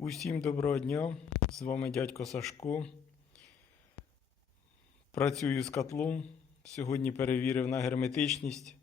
Усім доброго дня! З вами дядько Сашко. Працюю з котлом. Сьогодні перевірив на герметичність.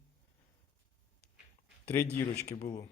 Три дірочки було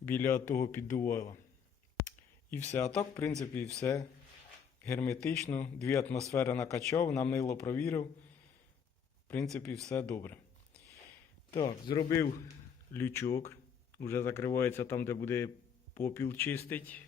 біля того піддувала. І все. А так, в принципі, все герметично. Дві атмосфери накачав, на мило провірив. В принципі, все добре. Так, зробив лючок. Уже закривається там, де буде попіл чистить.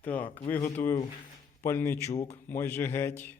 Так, виготовив пальничок майже геть.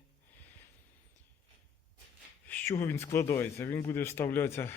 З чого він складається? Він буде вставлятися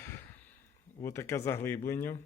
в отаке заглиблення.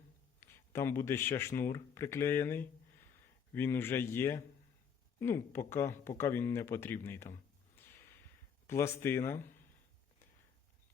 Там буде ще шнур приклеєний. Він вже є. Ну, поки, поки він не потрібний там. Пластина,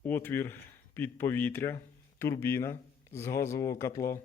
отвір під повітря, турбіна з газового котла.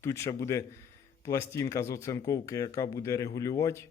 Тут ще буде пластинка з оцинковки, яка буде регулювати.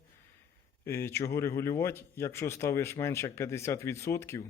Е, Чого регулювати? Якщо ставиш менше як 50%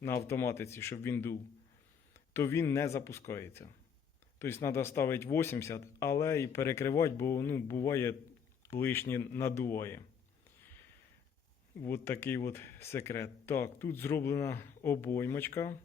на автоматиці, щоб він дув, то він не запускається. Тобто треба ставити 80, але і перекривати, бо ну, буває лишнє надуває. От такий от секрет. Так, тут зроблена обоймочка.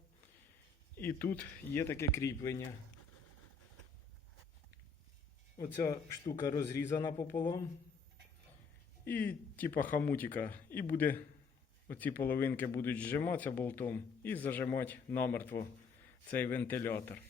І тут є таке кріплення. Оця штука розрізана пополам. І типа хамутика. І буде оці половинки будуть зжиматися болтом і зажимати намертво цей вентилятор.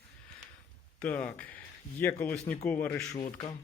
Так, є колоснікова решотка.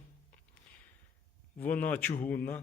Вона чугунна.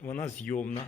Вона зйомна.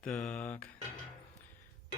Так.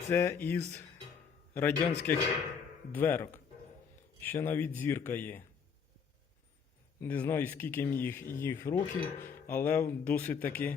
Це із радянських дверок. Ще навіть зірка є. Не знаю, скільки їх, їх років, але досить таки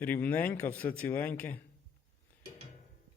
рівненька, все ціленьке.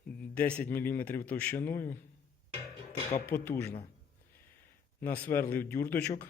10 мм товщиною. Така потужна. Насверлив дюрдочок.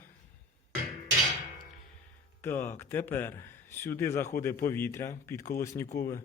Так, тепер сюди заходить повітря підколоснікове.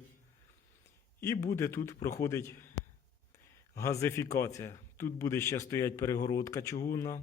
І буде тут проходить газифікація. Тут буде ще стоять перегородка чугунна.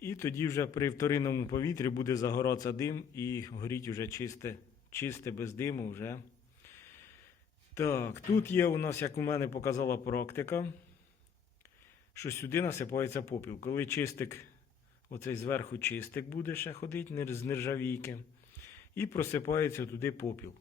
І тоді вже при вторинному повітрі буде загоратися дим і горіть вже чисте, чисте без диму вже. Так, тут є у нас, як у мене показала практика, що сюди насипається попіл. Коли чистик, оцей зверху чистик буде ще ходити з нержавійки, і просипається туди попіл.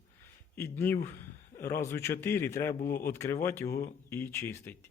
І днів раз у чотири треба було відкривати його і чистити.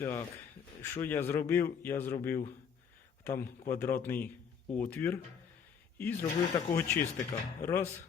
Так, що я зробив? Я зробив там квадратний отвір і зробив такого чистика. Раз,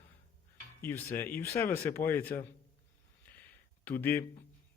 і все. І все висипається туди,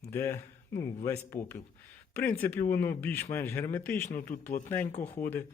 де ну, весь попіл. В принципі, воно більш-менш герметично, тут плотненько ходить.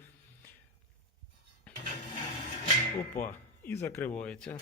Опа, і закривається.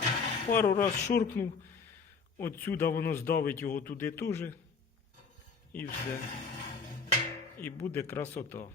Пару раз шуркнув. Отсюди воно здавить його туди теж. І все. І буде красота.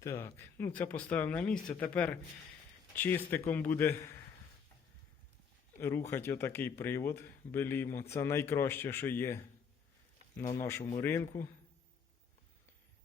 Так, ну це поставив на місце. Тепер чистиком буде рухати отакий привод Белімо. Це найкраще, що є на нашому ринку.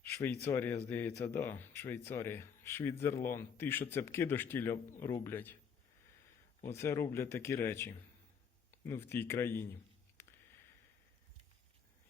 Швейцарія, здається, да, Швейцарія. Швейцерланд. Ті, що цепки до штіля роблять. Оце роблять такі речі. Ну, в тій країні.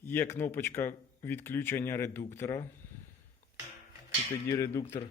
Є кнопочка відключення редуктора. І тоді редуктор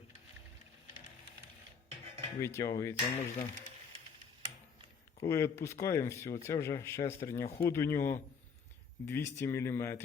витягується. Можна. Коли відпускаємо все, це вже шестерня. Ход у нього 200 мм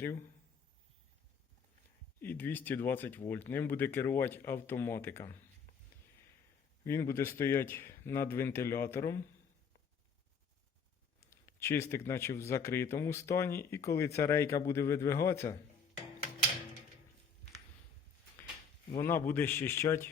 і 220 вольт. Ним буде керувати автоматика. Він буде стояти над вентилятором. Чистик, наче в закритому стані. І коли ця рейка буде видвигатися, вона буде щищати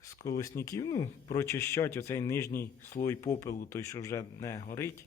з колосників, ну, прочищати оцей нижній слой попелу, той, що вже не горить.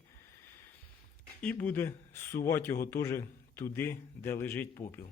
І буде сувати його теж туди, де лежить попіл.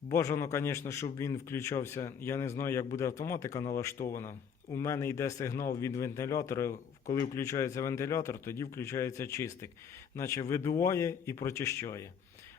Бажано, звісно, щоб він включався. Я не знаю, як буде автоматика налаштована. У мене йде сигнал від вентилятора. Коли включається вентилятор, тоді включається чистик. Наче видуває і прочищає.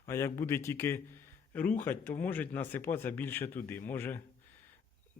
А як буде тільки рухати, то може насипатися більше туди. Може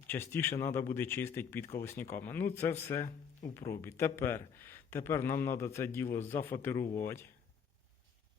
частіше треба буде чистити під колосниками. Ну, це все у пробі. Тепер, тепер нам треба це діло зафотирувати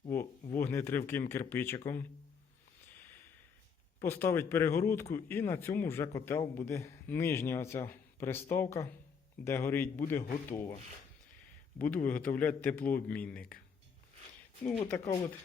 во- вогнетривким кирпичиком. Поставити перегородку і на цьому вже котел буде нижня оця приставка, де горить, буде готова. Буду виготовляти теплообмінник. Ну, от така от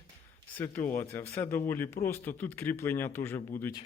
ситуація. Все доволі просто. Тут кріплення теж будуть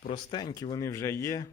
простенькі, вони вже є.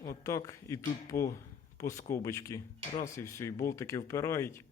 Отак. І тут по, по скобочці. Раз і все. І болтики впирають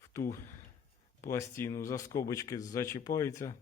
в ту пластину, за скобочки зачіпаються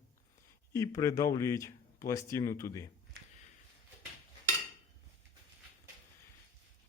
і придавлюють пластину туди.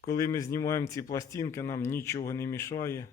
Коли ми знімаємо ці пластинки, нам нічого не мішає.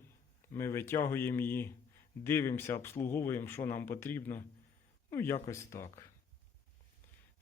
Ми витягуємо її, дивимося, обслуговуємо, що нам потрібно. Ну, якось так.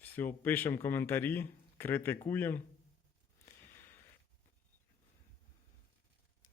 Все, пишемо коментарі, критикуємо.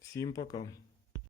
Всім пока.